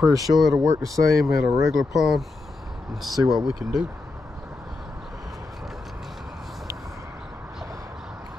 pretty sure it'll work the same at a regular pond. Let's see what we can do.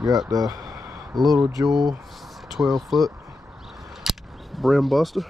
Got the little jewel 12 foot bream buster.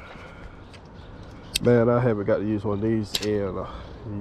Man, I haven't got to use one of these in uh,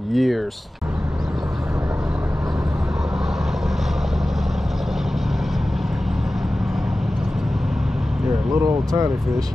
years. Yeah, a little old tiny fish.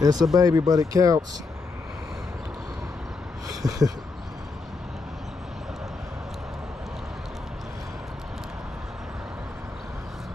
It's a baby, but it counts.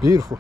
Beautiful.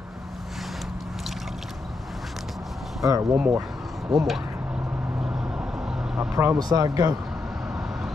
All right, one more. One more. I promise I'll go.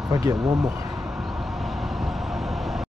If I get one more.